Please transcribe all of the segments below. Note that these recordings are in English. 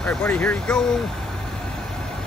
All right, buddy, here you go.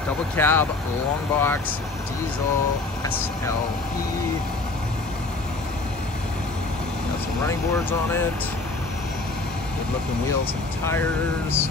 Double cab, long box, diesel, SLE. Got some running boards on it. Good looking wheels and tires.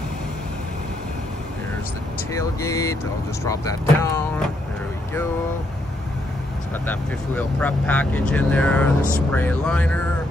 There's the tailgate. I'll just drop that down. There we go. It's got that fifth wheel prep package in there, the spray liner.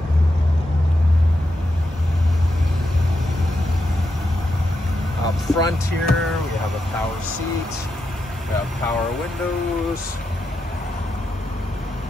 Up front here, we have a power seat, we have power windows,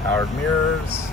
powered mirrors.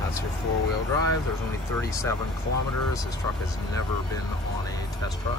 That's your four-wheel drive. There's only 37 kilometers. This truck has never been on a test drive.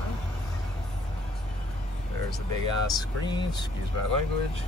There's the big ass screen, excuse my language.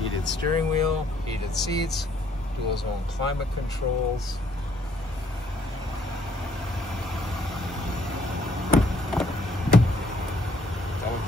Heated steering wheel, heated seats, dual zone climate controls.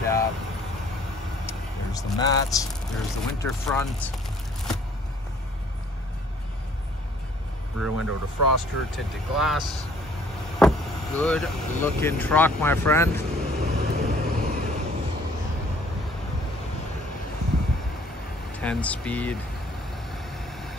Double. There's the mats, there's the winter front. Rear window defroster, tinted glass. Good looking truck, my friend. Ten speed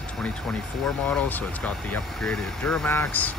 2024 model, so it's got the upgraded Duramax,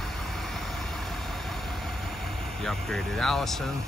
the upgraded Allison,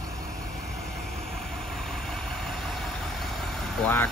black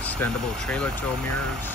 extendable trailer tow mirrors,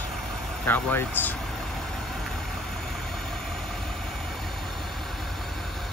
cab lights.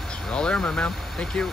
It's all there, my man. Thank you.